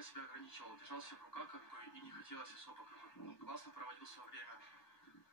максимально себя ограничивал, держал себя в руках, как бы, и не хотелось особо, как бы, ну, классно проводил свое время.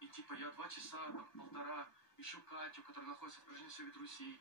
И типа я два часа, там, полтора, ищу Катю, которая находится в Прежнем Совет Руси.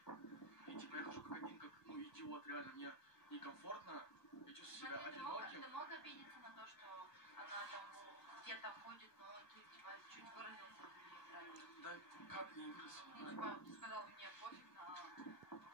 И типа я хожу как один, как, ну, идиот, реально, мне некомфортно, я чувствую себя мог, одиноким. ты мог обидеться на то, что она там где-то ходит, но ты типа чуть выразился неправильно. Да как не выразиться, Ну, типа, ты сказал, мне пофиг на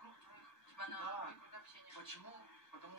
круг твоих, типа, на Да. круг общения. Почему?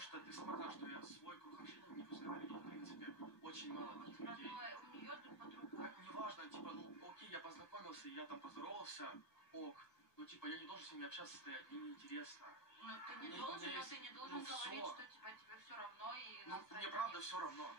Что ты знаешь, что я свой круг общения людей, в принципе, очень мало Ну, таких людей. ну, у нее друг подруга. Неважно, типа, ну, окей, я познакомился, я там поздоровался, ок. Ну, типа, я не должен с ними общаться, стоять, мне неинтересно. Ну, ты не Мне- должен, мне но ты не должен ну, говорить, всё. что типа тебе все равно и Ну, мне правда все равно.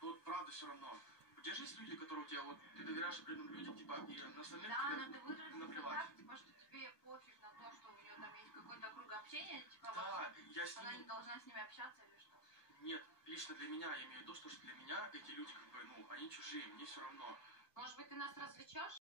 Ну, вот правда все равно. У тебя же есть люди, которые у тебя, вот, ты доверяешь определенным людям, типа, и на остальных должна с ними общаться или что? Нет, лично для меня, я имею в виду, что для меня эти люди, как бы, ну, они чужие, мне все равно.